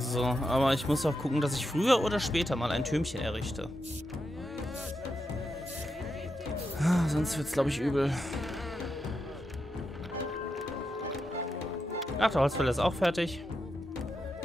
So, aber ich muss auch gucken, dass ich früher oder später mal ein Türmchen errichte. Ah, sonst wird es, glaube ich, übel. Ach, der Holzfäller ist auch fertig.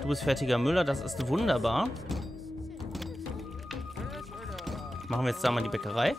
Du bist fertiger Müller, das ist wunderbar. Machen wir jetzt da mal die Bäckerei.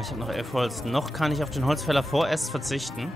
Ich habe noch elf Holz. Noch kann ich auf den Holzfäller vorerst verzichten.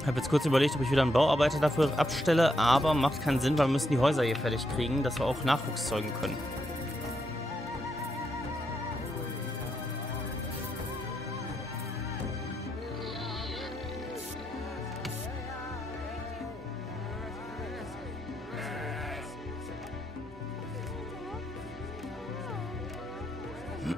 Ich habe jetzt kurz überlegt, ob ich wieder einen Bauarbeiter dafür abstelle, aber macht keinen Sinn, weil wir müssen die Häuser hier fertig kriegen, dass wir auch Nachwuchs zeugen können.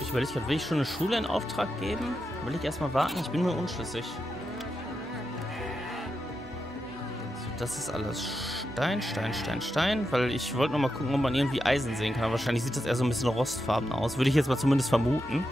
Ich überlege gerade, will ich schon eine Schule in Auftrag geben? Will ich erstmal warten? Ich bin mir unschlüssig. So, das ist alles Stein, Stein, Stein, Stein. Weil ich wollte noch mal gucken, ob man irgendwie Eisen sehen kann. Aber wahrscheinlich sieht das eher so ein bisschen rostfarben aus. Würde ich jetzt mal zumindest vermuten.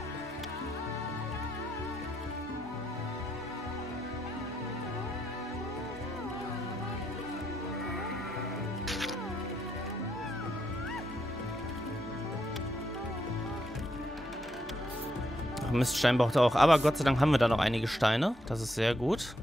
Mist, Stein braucht er auch. Aber Gott sei Dank haben wir da noch einige Steine. Das ist sehr gut.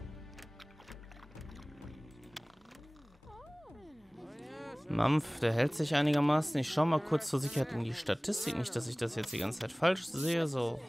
Mampf, der hält sich einigermaßen. Ich schaue mal kurz zur Sicherheit in die Statistik. Nicht, dass ich das jetzt die ganze Zeit falsch sehe. So.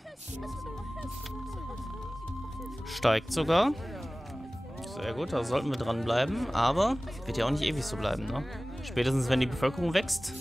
Steigt sogar. Sehr gut, da sollten wir dranbleiben. Aber wird ja auch nicht ewig so bleiben, ne? Spätestens, wenn die Bevölkerung wächst,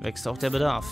wächst auch der Bedarf.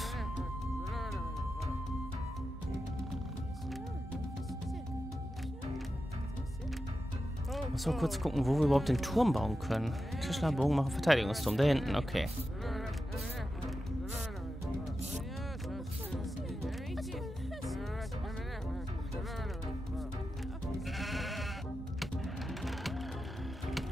Muss mal kurz gucken, wo wir überhaupt den Turm bauen können. Tischler, Bogenmacher, Verteidigungsturm. Da hinten, okay.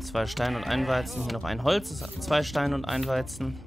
Zwei Steine und ein Weizen. Hier noch ein Holz. Zwei Steine und ein Weizen.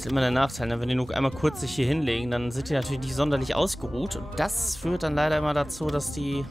Ist immer der Nachteil, ne? wenn die nur einmal kurz sich hier hinlegen, dann sind die natürlich nicht sonderlich ausgeruht. Und das führt dann leider immer dazu, dass die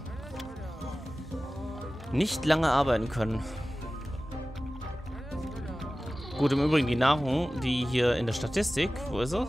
nicht lange arbeiten können. Gut, im Übrigen die Nahrung, die hier in der Statistik, wo ist sie?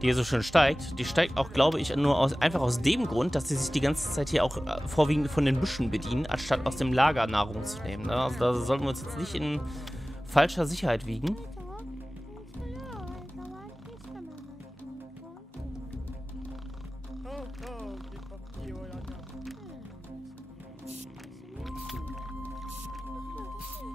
Die hier so schön steigt, die steigt auch, glaube ich, nur aus, einfach aus dem Grund, dass sie sich die ganze Zeit hier auch äh, vorwiegend von den Büschen bedienen, anstatt aus dem Lager Nahrung zu nehmen. Ne? Also da sollten wir uns jetzt nicht in falscher Sicherheit wiegen.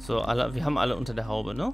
So, alle, wir haben alle unter der Haube, ne?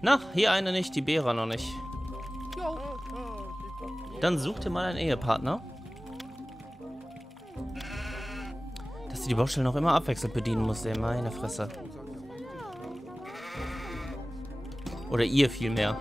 Na, hier eine nicht, die Bera noch nicht. Dann such dir mal einen Ehepartner. Dass du die Baustelle noch immer abwechselnd bedienen musst, ey, meine Fresse. Oder ihr vielmehr.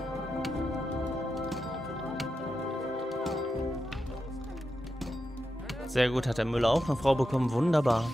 Sehr gut, hat der Müller auch eine Frau bekommen. Wunderbar.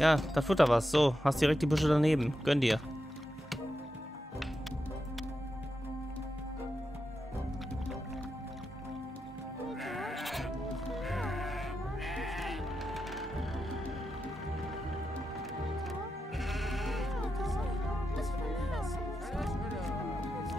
Ja, da futter was. So, hast direkt die Büsche daneben. Gönn dir.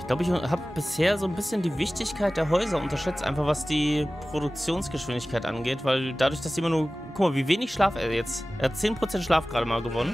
Ich glaube, ich habe bisher so ein bisschen die Wichtigkeit der Häuser unterschätzt, einfach was die Produktionsgeschwindigkeit angeht, weil dadurch, dass die immer nur... Guck mal, wie wenig Schlaf er jetzt... Er hat 10% Schlaf gerade mal gewonnen.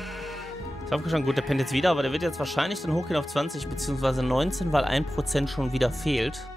Ich habe schon, gut, der pennt jetzt wieder, aber der wird jetzt wahrscheinlich dann hochgehen auf 20 bzw. 19, weil 1% schon wieder fehlt.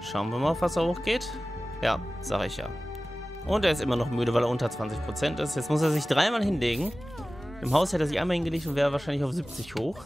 Schauen wir mal, was er hochgeht. Ja, sage ich ja. Und er ist immer noch müde, weil er unter 20% ist. Jetzt muss er sich dreimal hinlegen. Im Haus hätte er sich einmal hingelegt und wäre wahrscheinlich auf 70 hoch.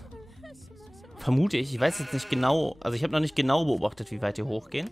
Vermute ich. Ich weiß jetzt nicht genau. Also ich habe noch nicht genau beobachtet, wie weit die hochgehen.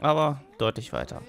Aber deutlich weiter.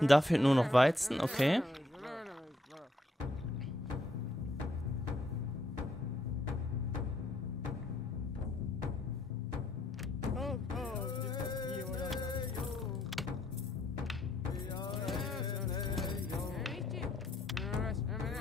Da fehlt nur noch Weizen. Okay.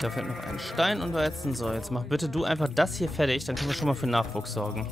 Da fehlt noch ein Stein und Weizen. So, jetzt mach bitte du einfach das hier fertig. Dann können wir schon mal für Nachwuchs sorgen.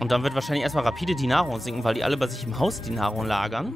Und dann wird wahrscheinlich erstmal rapide die Nahrung sinken, weil die alle bei sich im Haus die Nahrung lagern.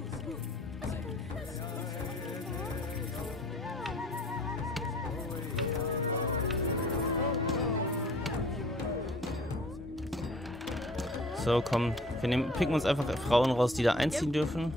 So, komm. Wir nehmen, picken uns einfach Frauen raus, die da einziehen dürfen.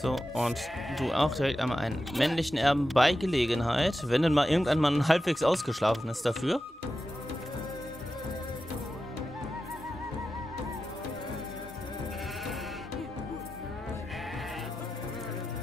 So, und du auch direkt einmal einen männlichen Erben bei Gelegenheit, wenn denn mal irgendein Mann halbwegs ausgeschlafen ist dafür.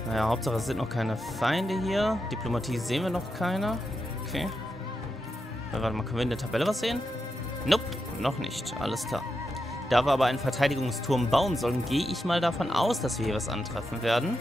Naja, Hauptsache es sind noch keine Feinde hier. Diplomatie sehen wir noch keine. Okay. Warte mal, können wir in der Tabelle was sehen? Nope, noch nicht. Alles klar. Da wir aber einen Verteidigungsturm bauen sollen, gehe ich mal davon aus, dass wir hier was antreffen werden.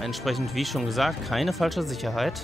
Entsprechend, wie schon gesagt, keine falsche Sicherheit.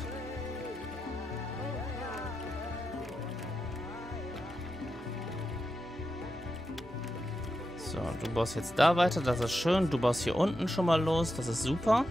So, du baust jetzt da weiter, das ist schön. Du baust hier unten schon mal los, das ist super.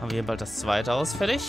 Haben wir hier bald das zweite Haus fertig.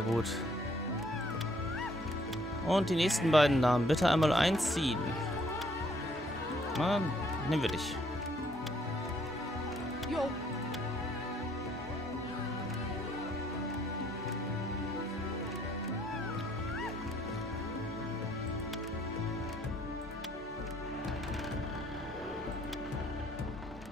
Sehr gut. Und die nächsten beiden Namen bitte einmal einziehen. Na, nehmen wir dich. Jo.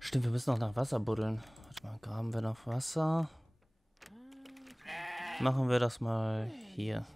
Stimmt, wir müssen noch nach Wasser buddeln. Graben wir noch Wasser? Machen wir das mal hier.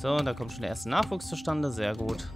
So, da kommt schon der erste Nachwuchs zustande. Sehr gut.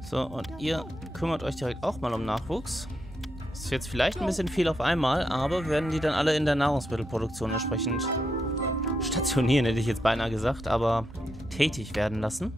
So, und ihr kümmert euch direkt auch mal um Nachwuchs. Ist jetzt vielleicht ein bisschen viel auf einmal, aber werden die dann alle in der Nahrungsmittelproduktion entsprechend stationieren, hätte ich jetzt beinahe gesagt, aber tätig werden lassen.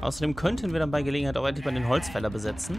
Außerdem könnten wir dann bei Gelegenheit auch endlich mal den Holzfäller besetzen.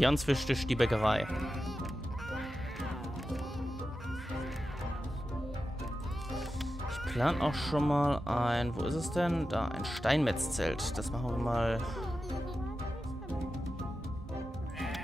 Und Jans Fischtisch die Bäckerei. Ich plan auch schon mal ein... Wo ist es denn? Da, ein Steinmetzzelt. Das machen wir mal...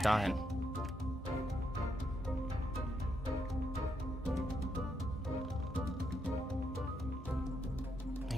Dahin.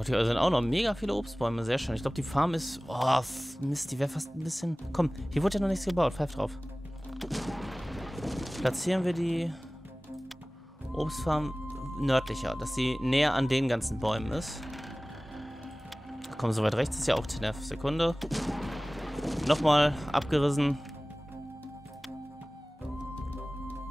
Gott, hier sind auch noch mega viele Obstbäume. Sehr schön. Ich glaube, die Farm ist... Oh, Mist, die wäre fast ein bisschen... Komm, hier wurde ja noch nichts gebaut. Pfeif drauf. Platzieren wir die Obstfarm nördlicher, dass sie näher an den ganzen Bäumen ist. Komm, so weit rechts ist ja auch Tenef. Sekunde. Nochmal abgerissen.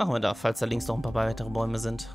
Machen wir da, falls da links noch ein paar weitere Bäume sind.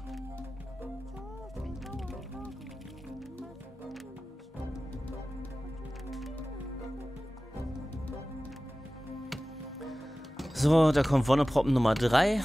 So, da kommt Wonneproppen Nummer 3.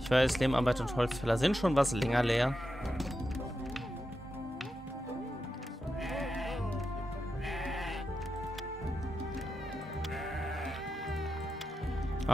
Ich weiß, Lehmarbeit und Holzfäller sind schon was länger leer.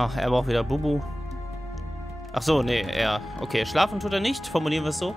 Ach, er braucht wieder Bubu. Ach so, nee, er. Okay, schlafen tut er nicht. Formulieren wir es so.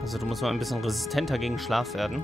Also du musst mal ein bisschen resistenter gegen Schlaf werden.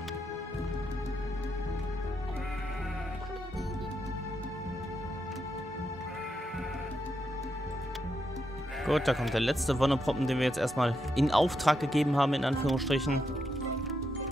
Gut, da kommt der letzte Wonneproppen, den wir jetzt erstmal in Auftrag gegeben haben, in Anführungsstrichen.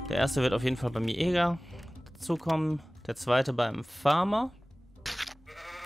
Der erste wird auf jeden Fall beim Jäger dazukommen. Der zweite beim Farmer.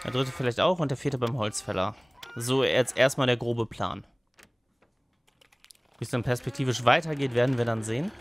Der dritte vielleicht auch und der vierte beim Holzfäller. So jetzt erstmal der grobe Plan. Wie es dann perspektivisch weitergeht, werden wir dann sehen.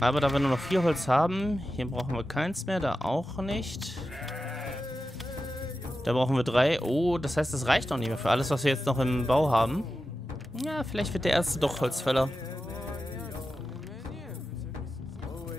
Aber da wir nur noch vier Holz haben, hier brauchen wir keins mehr, da auch nicht. Da brauchen wir drei. Oh, das heißt, das reicht noch nicht mehr für alles, was wir jetzt noch im Bau haben. Ja, vielleicht wird der erste doch Holzfäller.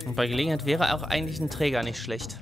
Und bei Gelegenheit wäre auch eigentlich ein Träger nicht schlecht.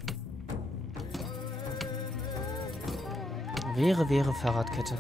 Wäre, wäre Fahrradkette.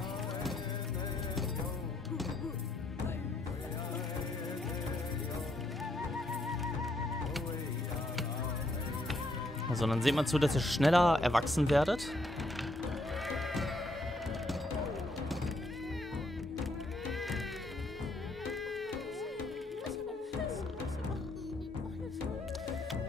Also dann seht mal zu, dass ihr schneller erwachsen werdet.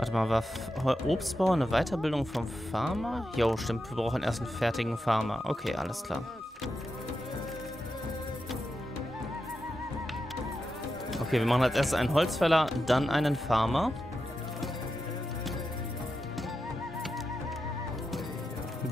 Warte mal, war Obstbau eine Weiterbildung vom Farmer? Jo, stimmt, wir brauchen erst einen fertigen Farmer. Okay, alles klar. Okay, wir machen als erstes einen Holzfäller, dann einen Farmer.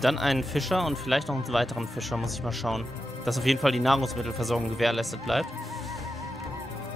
Dann einen Fischer und vielleicht noch einen weiteren Fischer, muss ich mal schauen. Dass auf jeden Fall die Nahrungsmittelversorgung gewährleistet bleibt.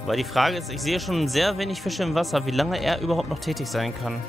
Weil die Frage ist, ich sehe schon sehr wenig Fische im Wasser, wie lange er überhaupt noch tätig sein kann.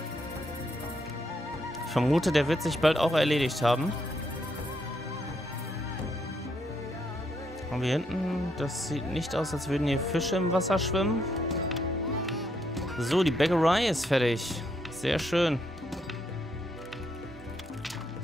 Ich vermute, der wird sich bald auch erledigt haben. Haben wir hinten, das sieht nicht aus, als würden hier Fische im Wasser schwimmen. So, die Bäckerei ist fertig. Sehr schön.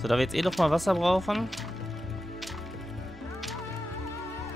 So, da wir jetzt eh noch mal Wasser brauchen.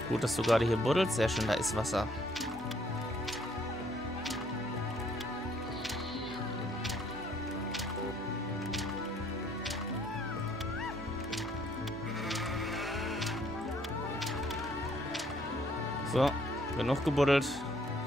Gut, dass du gerade hier buddelst. Sehr schön, da ist Wasser. Genug gebuddelt.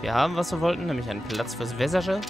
Wir haben, was wir wollten, nämlich einen Platz fürs Wässersche.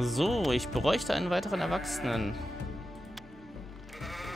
So, ich bräuchte einen weiteren Erwachsenen.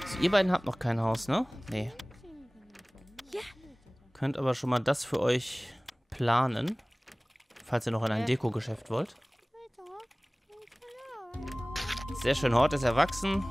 Also, ihr beiden habt noch kein Haus, ne? Nee. Könnt aber schon mal das für euch planen. Falls ihr noch in ein Deko-Geschäft wollt. Sehr schön, Hort ist erwachsen.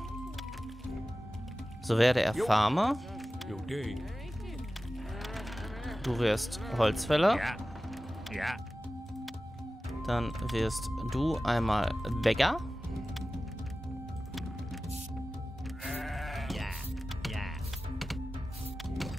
So werde er Farmer. Du wirst Holzfäller. Dann wirst du einmal Bäcker.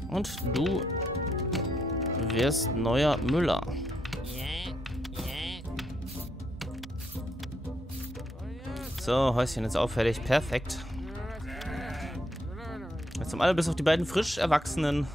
Und du wirst neuer Müller. So, Häuschen ist auch fertig. Perfekt. Jetzt haben alle bis auf die beiden frisch Erwachsenen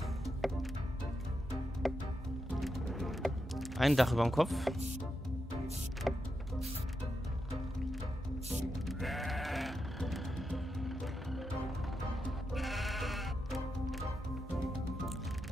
ein Dach über dem Kopf.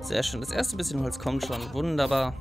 Sehr schön. Das erste bisschen Holz kommt schon. Wunderbar.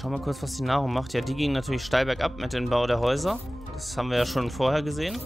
Schau mal kurz, was die Nahrung macht. Ja, die ging natürlich steil bergab mit dem Bau der Häuser. Das haben wir ja schon vorher gesehen.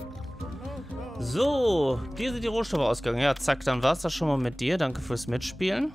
So, hier sind die Rohstoffe ausgegangen. Ja, zack, dann war es das schon mal mit dir. Danke fürs Mitspielen.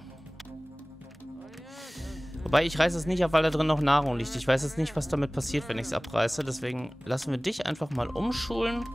Wobei, ich reiße es nicht ab, weil da drin noch Nahrung liegt. Ich weiß jetzt nicht, was damit passiert, wenn ich es abreiße. Deswegen lassen wir dich einfach mal umschulen.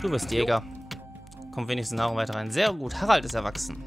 Du bist Jäger. Kommt wenigstens Nahrung weiter rein. Sehr gut. Harald ist erwachsen.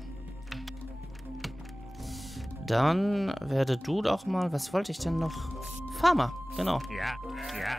Dann werde du doch mal... Was wollte ich denn noch? Farmer, genau. Ja, ja.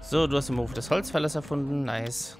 So, du hast den Beruf des Holzfällers erfunden. Nice.